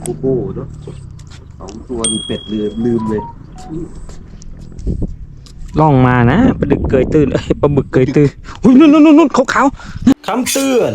โกโก้เนาะสองตัวมีเป็ดลืมลืมเลยล่องมานะปลาดึกเกยตื่นเอ้ยปลาบึกเกยตื่นอุ้ยนู่นนู่นนู่นขาวขาวๆคำเตือน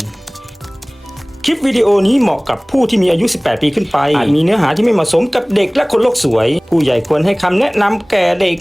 คลิปวิดีโอนี้เหมาะกับผู้ที่มีอายุ 18 ปีขึ้นไป อาจมีเนื้อหาที่ไม่เหมาะสมกับเด็กและคนโลกสวย ผู้ใหญ่ควรให้คำแนะนำแก่เด็ก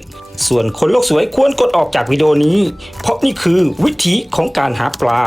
ส่วนคนโลกสวยควรกดออกจากวิดีโอนี้ เพราะนี่คือวิธีของการหาปลา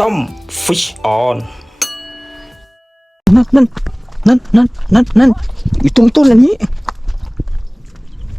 ต้ม fish on นั่นนั่นนั่ นนั่นนั่นนั่นอยู่ตรงต้นอันนี้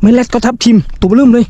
ไม่แลดก็ทับทิมตัวเริ่มเลย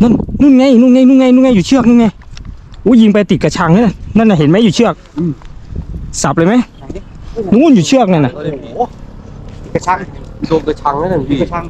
นั่นนู่นไงนู่นไงนู่นไงนู่นไงอยู่เชือกนู่นไงอู้ยิงไปติดกระชังนั่นน่ะนั่นน่ะเห็นไหมอยู่เชือกสับเลยไหมนู่นอยู่เชือกนั่นน่ะกระชังโดนกระชังนั่นพี่กระชัง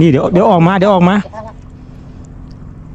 นี่เดี๋ยวเดี๋ยวออกมาเดี๋ยวออกมา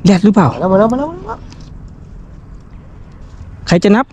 แลดหรือเปล่ามาแล้วมาแล้วมาแล้วมาแล้วใครจะนับ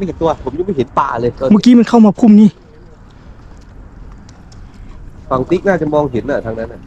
ไม่เห็นตัว ผมยังไม่เห็นป่าเลยเมื่อกี้มันเข้ามาพุ่มนี่ ฝั่งติ๊กน่าจะมองเห็นน่ะทางนั้นน่ะ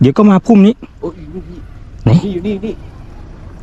เดี๋ยวก็มาพุ่มนี้ โอ้ยนี่พี่ไหน นี่อยู่นี่นี่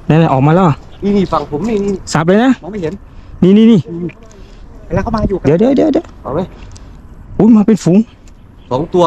นั่นน่ะออกมาแล้วนี่นี่ฝั่งผมนี่นี่สับเลยนะ มองไม่เห็นนี่นี่นี่แล้วเขามาอยู่เดี๋ยวเดี๋ยวเดี๋ยวเดี๋ยวเอาไหมอุ้ยมาเป็นฝูง สองตัว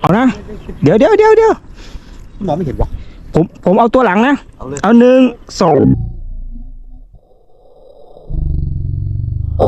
เอานะ เดี๋ยวเดี๋ยวเดี๋ยวเดี๋ยวมองไม่เห็นวะผมผมเอาตัวหลังนะ เอาเลย เอาหนึ่งสอง ผม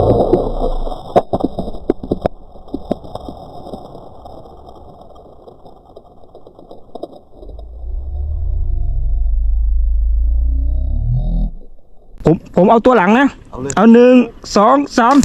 ผมเอาตัวหลังนะ เอาเลย เอาหนึ่งสองสาม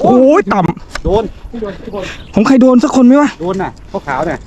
โอ้ยต่โดนพี่โดนพี่โดนำของใครโดนสักคนไหมวะ โดนน่ะขาวขาวๆน่ะ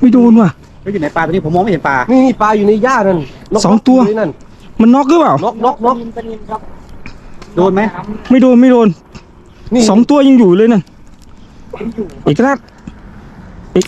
ไม่โดนว่ะแล้วอยู่ไหนปลาตัวนี้ผมมองไม่เห็นปลานี่นี่ปลาอยู่ในหญ้านั่นนกสองตัวยู่ในนั่นมันน็อกหรือเปล่านกนกนก โดนไหมไม่โดนไม่โดนนี่สองตัวยังอยู่เลยนั่นเอกราชเอก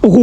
โอ้โห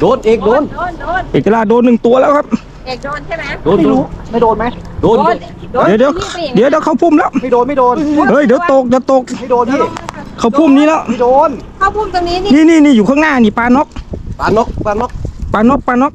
โดนเอกโดนโดนโดนเอกราชโดนหนึ่งตัวแล้วครับ เอกโดนใช่ไหมโดนไม่โดรู้นไม่โดนไหมโดนโดนโดนเดี๋ยวเดี๋ยวรีบไปเดี๋ยวเดี๋ยวเขาพุ่มแล้วไม่โดนไม่โดนเฮ้ยเดี๋ยวตกเดี๋ยวตกไม่โดนพี่เขาพุ่มนี้แล้วไม่โดนเข้าพุ่มตรงนี้นี่นี่นี่นี่อยู่ข้างหน้านี่ปลานกปลานกปลานกปลานกปลานก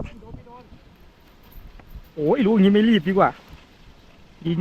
โอ้ยรู้อย่างนี้ไม่รีบดีกว่ายิง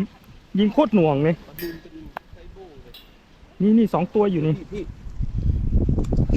ยิงโคตรหน่วงเลยนี่นี่สองตัวอยู่นี่พี่พี่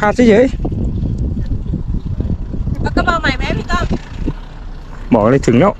ขาดเฉยเอากระเป๋าใหม่ไหมพี่ต้อมๆบอกเลยถึงแล้ว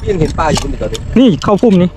พี่ยังเห็นปลาอยู่นี่ตอนนี้นี่เข้าพุ่มนี้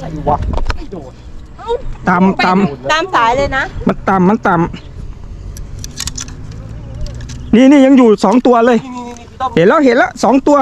ไอ้วะไม่โดนตามไปตามตามสายเลยนะมันต่ำมันต่ำนี่นี่ยังอยู่สองตัวเลยนี่นี่นี่พี่ต้อมเห็นแล้วเห็นแล้วสองตัว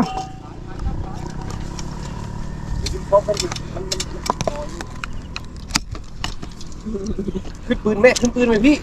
ขึ้นปืนแม่ขึ้นปืนไปพี่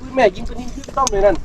ปืนแม่ยิงตัวนี้พี่ต้อมเลยนั่น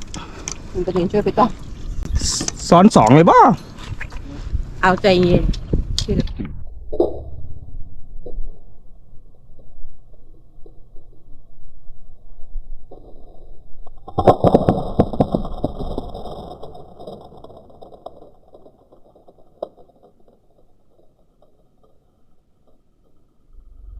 มึงตะเด็นช่วยไปต้อมซ้อนสองเลยบ่เอาใจเย็น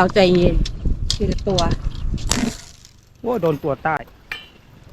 เอาใจเย็นทีละตัวว่าโดนตัวใต้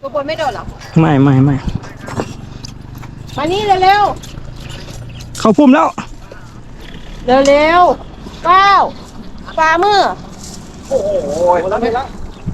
ตัวบนไม่โดนหรอ ไม่ไม่ไม่มานี่เร็วเขาพุ่มแล้ว ๆ เร็วๆก้าวฝ่ามือ โอ้โหแล้วไม่ละ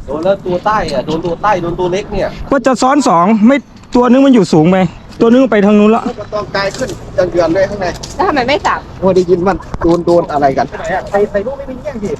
โดนแล้วตัวใต้อะโดนตัวใต้โดนตัวเล็กเนี่ยว่าจะซ้อนสองไม่ตัวนึงมันอยู่สูงไปตัวนึงไปทางนู้นแล้วก็ต้องกายขึ้นจันเดือนเลยข้างในแล้วทำไมไม่สับว่าได้ยินมันโดนโดนอะไรกันใส่ใส่ลูกไม่มีเงี้ยงดิ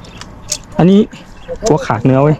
อันนี้ตัวขาดเนื้อเว้ย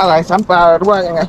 อะไรซ้ำปลาหรือว่ายังไง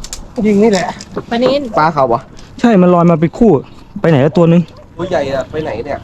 ยิงนี่แหละปานินปลาเขาปะใช่มันลอยมาเป็นคู่ ไปไหนแล้วตัวนึงตัวใหญ่อะไปไหนเนี่ย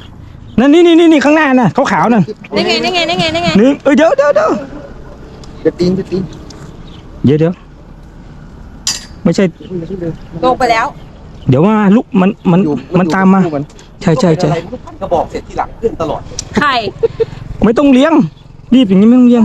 นั่นั่นนี่นี่นี่นี่ข้างหน้าน่ะขาวขาวๆน่ะนี่ไงนี่ไงนี่ไงนี่ไงหนึ่งเอ้ยเดี๋ยวเดี๋ยวเดี๋ยวจะตีนจะตีนเดี๋ยวเดี๋ยวไม่ใช่ลงไปแล้ว เดี๋ยวมาลุกมันมันอยู่มันตามมาอยู่ใช่ใช่ใช่อะไรไม่รู้พันกระบอกเสร็จที่หลังขึ้นตลอดไข่ไม่ต้องเลี้ยงรีบอย่างนี้ไม่ต้องเลี้ยง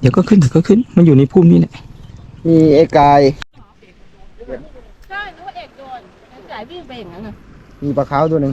เดี๋ยวก็ขึ้นเดี๋ยวก็ขึ้น มันอยู่ในพุ่มนี่แหละ มีไอ้กาย ใช่นึกว่าเอกโดนสายวิ่งไปอย่างนั้นน่ะมีปลาขาวตัวหนึ่ง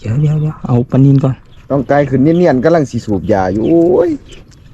เดี๋ยวเดี๋ยวเดี๋ยวเอาปลานินก่อน ต้องกายขึ้นเนียนๆกำลังสีสูบยาอยู่ โอ้ย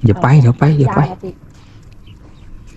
เดี๋ยวไปเดี๋ยวไปเดี๋ยวไป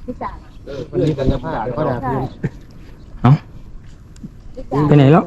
พี่จ๋าเออเพื่อนกันนะผ้าเขาด่าพี่พี่ไปไหนแล้ว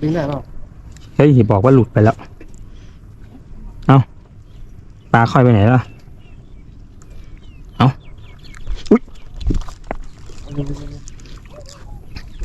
ดึงได้เปล่าเฮ้ยอย่าบอกว่าหลุดไปแล้วเอา ปลาค่อยไปไหนแล้ว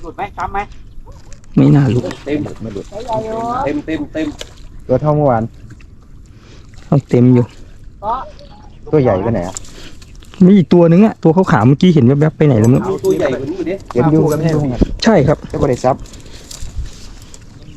หลุดไหมทำไหมไม่น่าหลุดเต็มเต็มเต็มเต็มตัวเท่าเมื่อวานเอาเต็มอยู่ ตัวใหญ่ไปไหนอะมีอีกตัวนึงอะตัวขาวๆเมื่อกี้เห็นแวบๆไปไหนแล้วมั้งเอาตัวใหญ่กว่านี้ดิเก็บอยู่กันไม่รู้ไงใช่ครับก็บริษัท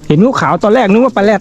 เห็นขาวๆตอนแรกนึกว่าปลาแรด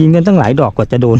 ยิงกันตั้งหลายดอกกว่าจะโดน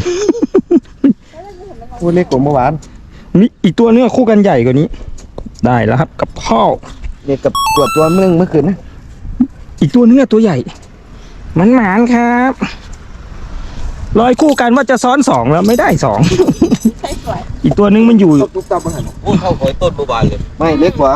พูดเล็กกว่าเมื่อวานมีอีกตัวเนื้อคู่กันใหญ่กว่านี้ ได้แล้วครับ กับข้าวเด็กกับตัวตัวมึงเมื่อคืนนะอีกตัวเนื้อตัวใหญ่ มันหมานครับลอยคู่กันว่าจะซ้อนสองแล้วไม่ได้สองใช่สวยอีกตัวนึงมันอยู่ตุ๊บตุ๊บตับมาหันโอ้เท่าหอยต้นเมื่อวานเลยไม่เล็กกว่า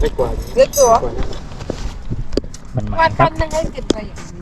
ไม่กว่าเล็กตัวมันหมาวันนครัวับนหนึ่งให้เก็บไปอย่างนี้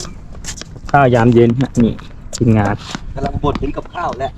ข้าวยามเย็นฮะนี่ ทีมงานกำลังบ่นถึงกับข้าวแล้ว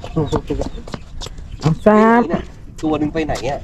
ทราบเนี่ยตัวหนึ่งไปไหนอะ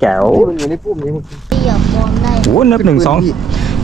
แก้วมันอยู่ในปุ่มนี้เดี่ยวมองได้โอ้นับหนึ่งสอง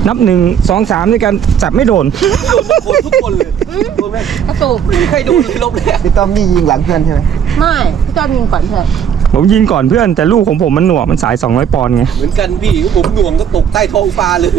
นับหนึ่งสองสามด้วยกันจับไม่โดนโดนทุกคนเลยโดนไหมกระสูบไม่มีใครโดนเลยลบเลยพี่ต้อมนี่ยิงหลังเพื่อนใช่ไหมไม่พี่จอมยิงก่อนเถอะผมยิงก่อนเพื่อนแต่ลูกของผมมันหน่วงมันสาย 200 ปอนด์ไง เหมือนกันพี่ผมหน่วงก็ตกใต้ท้องฟ้าเลย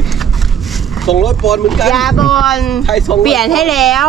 สองร้อยปอนด์เหมือนกันยาบอลใช่สองร้อเปลี่ยนให้แล้ว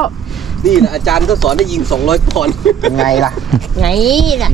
นี่แหละอาจารย์ก็สอนให้ยิง 200ปอนด์ยังไงล่ะ ไงน่ะ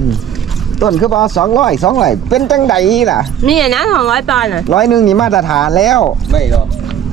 ต้นคือบอกสองร้อยสองร้อยเป็นจังใดล่ะ นี่นะสองร้อยปอนด์อะร้อยหนึ่งนี่มาตรฐานแล้ว ไม่หรอก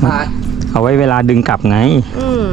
ปลาเอาไว้เวลาดึงกลับไง อืม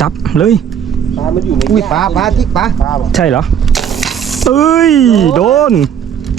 จับเลย ปลามันอยู่ในอุ้ยหญ้ปลาปลาทิกปลาปลาบอกใช่เหรอเอ้ย โดน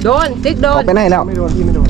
โดนติ๊กโดอนอกไปไหนแล้วไม่โดนพี่ไม่โดน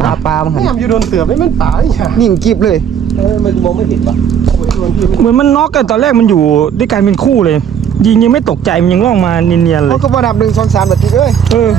ปลาปลามันหันอยู่โดนเสือไม่มันปลาอย่างนิ่งกิบเลย เออมันมองไม่เห็นปะโดนพี่ไม่เหมือนมันน็อกกันตอนแรกมันอยู่ด้วยกันเป็นคู่เลย ยิงยังไม่ตกใจมันยังล่องมาเนียนๆเลเขายก็ประดับหนึ่งสองสามแบบนี้เลยเออ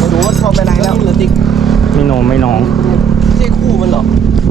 มาดูว่าเข้าไปไหนแล้แล้ววเหลือติ๊กไม่นองไม่นองไม่ใช่คู่มันหรอก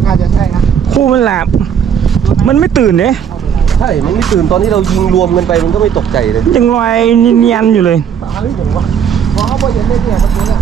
น่าจะใช่นะคู่มันหลับมันไม่ตื่นเนี่ยใช่ มันไม่ตื่นตอนที่เรายิงรวมกันไปมันก็ไม่ตกใจเลย ยังลอยเนียนๆอยู่เลยปลาหรือยังวะเพราะเขาบอกยังไม่เนี่ยเมื่อกี้เนี่ย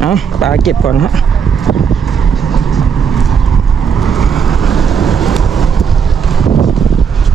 เอาปลาเก็บก่อนฮะ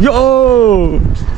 โย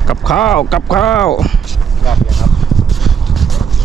กับข้าวกับข้าวครับเนี่ยครับ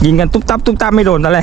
ยิงกันตุ๊บตับตุ๊บตับไม่โดนอะไร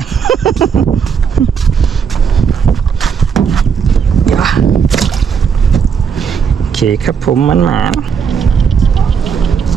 โอเคครับผมมันหมา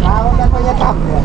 ปลามันยังพยายามเนี่ย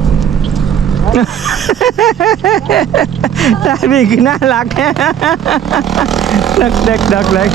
แต่นี่คือน่ารักแฮะดักเด็กดักเล็ก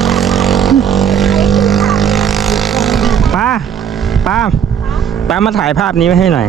ป้าป้า ป้ามาถ่ายภาพนี้ไว้ให้หน่อย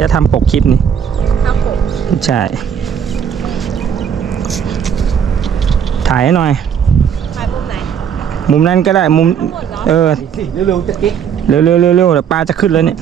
จะทำปกคลิปนี้ครับผมใช่ ถ่ายให้หน่อย ไปมุมไหนมุมนั้นก็ได้มุมทั้งหมดเหรอเออ สิเร็วๆจะกิ๊กเร็วเร็วเร็วเร็วเดี๋ยวปลาจะขึ้นแล้วเนี่ย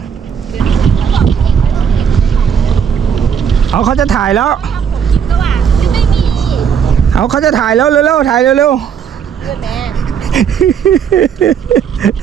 เอาเขาจะถ่ายแล้วก็ว่าไม่มีเอาเขาจะถ่ายแล้วเร็วเร็วถ่ายเร็วเร็วเพื่อนแม่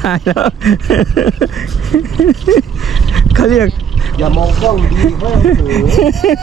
ถ่ายแล้วเขาเรียก อย่ามองกล้องดีเฮ้ย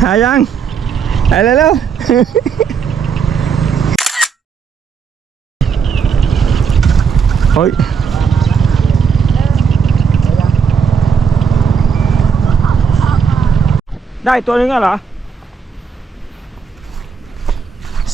ถ่ายยังถ่ายเร็วเร็วเฮ้ยได้ตัวนึงอะเหรอ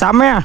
ซ้ำไหมอะ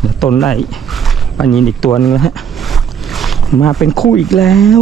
เดี๋ยว ต้นได้ปลานินอีกตัวนึงแล้วฮะมาเป็นคู่อีกแล้ว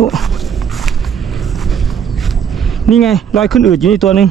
นี่ไงลอยขึ้นอืดอยู่นี่ตัวหนึ่ง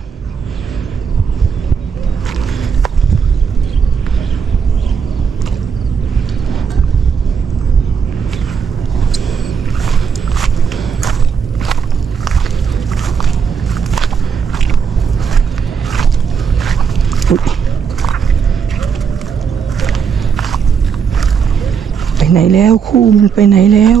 คู่มันไปไหนแล้ว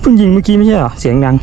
เพิ่งยิงเมื่อกี้ไม่ใช่เหรอ เสียงดัง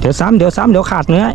เดี๋ยวซ้ำเดี๋ยวซ้ำเดี๋ยวขาดเนื้อ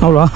เอาเหรอ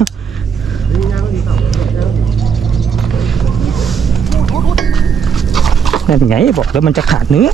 นั่นไงบอกแล้วมันจะขาดเนื้อ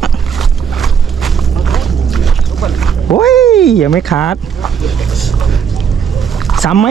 โอ้ยยังไม่ขาดซ้ำไหม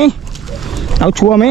เอาชัวร์ไหม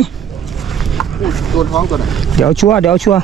โดนท้องตัวไหนเดี๋ยวชัวร์เดี๋ยวชัวร์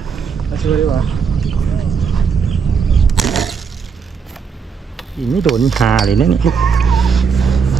มาช่วยดีกว่ายิงไม่โดนหาเลยนะเนี่ย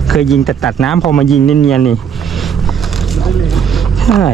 เคยยิงแต่ตัดน้ำพอมายิงเนียนๆนี่ใช่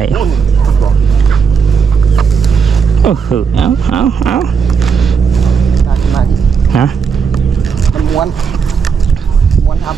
โอ้โหเอาเอาเอาตาขึ้นมาดิ ฮะ มันม้วน ม้วนทับ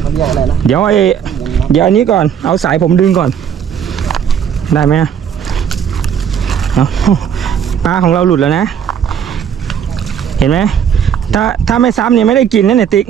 เขาเรียกอะไรนะเดี๋ยวไอ้หมุนนะเดี๋ยวอันนี้ก่อน เอาสายผมดึงก่อน ได้ไหมเอาปลาของเราหลุดแล้วนะ เห็นไหมถ้าถ้าไม่ซ้ำเนี่ยไม่ได้กินนะเนี่ยติ๊ก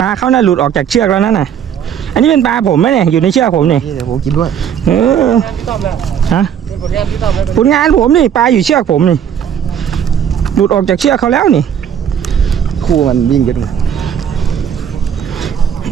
ปลาเขาน่าหลุดออกจากเชือกแล้วนั่นน่ะ อันนี้เป็นปลาผมไหมเนี่ยอยู่ในเชือกผมนี่นี่เดี๋ยวผมกินด้วย เออพี่ต้อมนะฮะเป็นผลงานพี่ต้อมนะผลงานผมนี่ปลาอยู่เชือกผมนี่ หลุดออกจากเชือกเขาแล้วนี่ คู่มันวิ่งกัน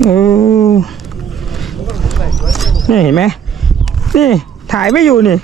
เออนี่เห็นไหมนี่ถ่ายไม่อยู่นี่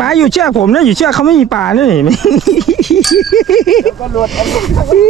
ปลาอยู่เชือกผมนะอยู่เชือกเขาไม่มีปลานี่เห็นไหมก็หลุดเอาหลุดอี๋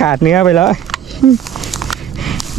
ขาดเนื้อไปแล้ว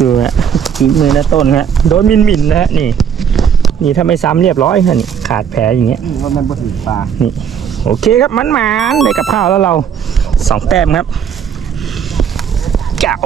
ดูฮะฝีมือนะต้นฮะโดนมินมินๆนะฮะนี่ นี่ถ้าไม่ซ้ำเรียบร้อยฮะนี่ขาดแผลอย่างเงี้ยว่ามันบ่ถึงปลาโอเคครับมันหมานได้กับข้าวแล้วเราสองแต้มครับ เก๋า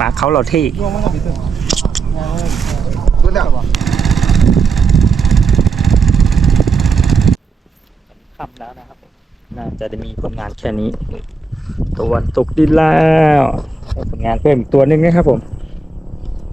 ปลาเขาเราเท่ตัวเดียวค่ำแล้วนะครับ น่าจะได้มีผลงานแค่นี้ตะวันตกดินแล้วผลงานเพิ่มอีกตัวนึงนะครับผม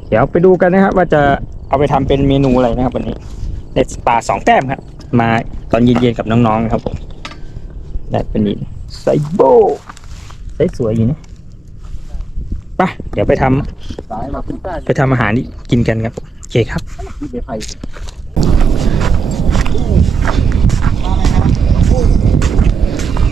เดี๋ยวไปดูกันนะครับ ว่าจะเอาไปทำเป็นเมนูอะไรนะครับ วันนี้เด็ดปลาสองแต้มครับ มาตอนเย็นๆกับน้องๆนะครับผมได้เป็นนี่ไซโบไซส์สวยอยู่นะ ปเดี๋ยวไปทำสายมาขึ้นใต้ไปทำอาหารนี่กินกันครับผมโอเคครับที่เบไผ่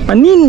ปลานิ่น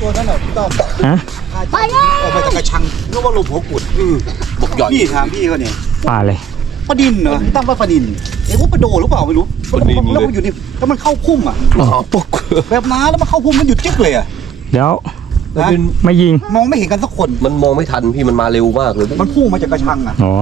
ตัวนั้นเหรอพี่ต้อมฮะไปออกมาจากกระชังนึกว่าลมหัวกุดอืมบอกหย่อนพี่ถามพี่เขาเนี่ยปลาเลยปลาดินเหรอตั้งว่าปลาดินเอ้ว่าปลาโดหรือเปล่าไม่รู้แล้วมันอยู่นี่แล้วมันเข้าพุ่มอะอ๋อปกแบบน้าแล้วมันเข้าพุ่มมันหยุดจึ๊กเลยอะ เดี๋ยวมันเป็นไม่ยิง มองไม่เห็นกันสักคน มันมองไม่ทันพี่มันมาเร็วมากเลยมันพุ่งมาจากกระชังอะอ๋อ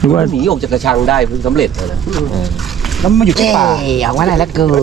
หรือว่ามันหนีออกจากกระชังได้เพิ่งสำเร็จนะแล้วมันมาอยู่ที่ป่าเอาไว้อะไรแล้วเกิน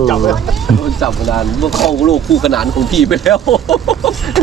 มันจับขนาดเมื่อเข้าโลกคู่ขนานของพี่ไปแล้ว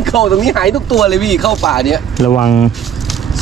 เข้าตรงนี้หายทุกตัวเลยพี่เข้าป่าเนี้ยระวัง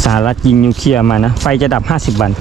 สหรัฐยิงนิวเคลียร์มานะ ไฟจะดับ 50 วัน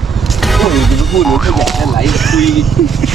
โอ้ยจะไปพูดหนูเขาใหญ่แค่ไหนคุย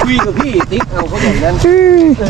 คุยกับพี่ติ๊กเอาเขาใหญ่นั้น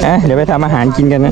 เอ๊ะเดี๋ยวไปทำอาหารกินกันนะ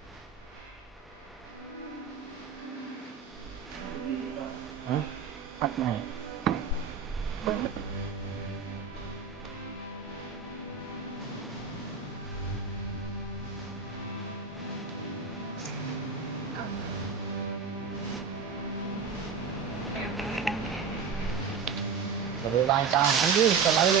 อะไร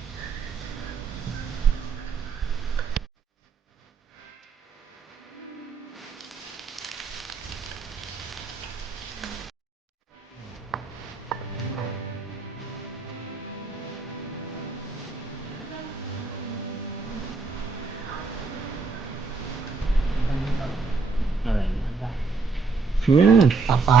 เนี่ยตับปลา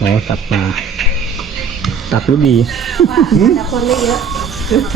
อ๋อตับปลาตับลูกดี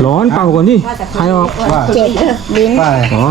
ร้อนเป่าก่อนดิใครออกว่าเจ็บลิ้นปลาอ๋อ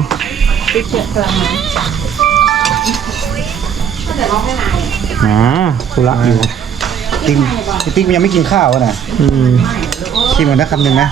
เจ็บกลางอ่าธุระอยู่ติ๊กติ๊กมันยังไม่กินข้าวอะนะอืมชิมก่อนนะคำหนึ่งนะ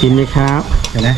กินเลยครับ เดี๋ยวนะ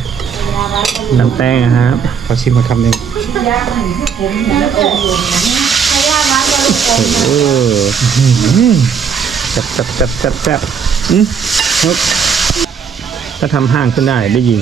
น้ำแป้งนะครับขอชิมก่อนคำหนึ่ง เออจับจับจับจับจับอืมครับถ้าทำห้างขึ้นได้ได้ยิน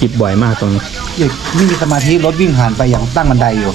จิบบ่อยมากตรงนี้อย่าไม่มีสมาธิรถวิ่งผ่านไปอย่างตั้งบันไดอยู่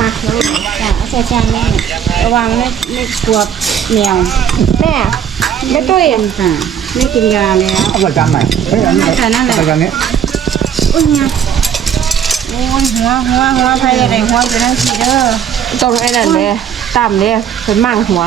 มาเลยจ้ะเอาใส่จานแม่ระวังไม่ไม่กลัวแมวแม่ไม่ตุ้ยค่ะไม่กินยาแล้วเอาใส่จานไหนเฮ้ยอันนี้ใส่นั่นแหละใส่จานนี้อุ้ยไงโอ้ยหัวหัวหัวใครอะไรหัวอยู่นั่นสิเด้อ ตรงไอ้นั่นเลยต่ำเลยเป็นมั่งหัว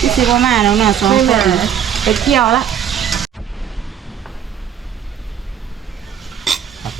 พี่ซื้อมามาแล้วเนาะสองไม่คมานไปเที่ยวละ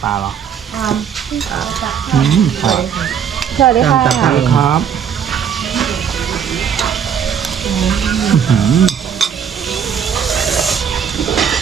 ปลาเหรอสวัสดีค่ะจับทางครับ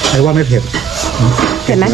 ใครว่าไม่เผ็ดเห็นไหม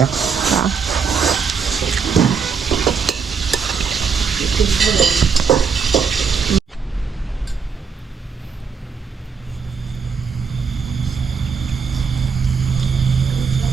นะ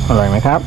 อร่อยไหมครับ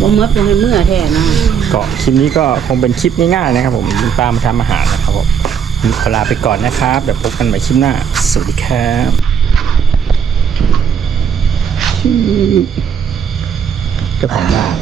บ่เมื่อเป็นเมื่อแท้นะก็คลิปนี้ก็คงเป็นคลิปง่ายๆนะครับผมคุณป้ามาทำอาหารนะครับผมขอลาไปก่อนนะครับเดี๋ยวพบกันใหม่คลิปหน้า สวัสดีครับเจ้าของบ้าน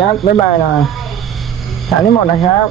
นัดบ๊ายบายหน่อยถามที่หมดนะครับ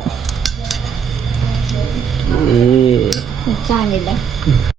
นี่ จ้าเลยนะ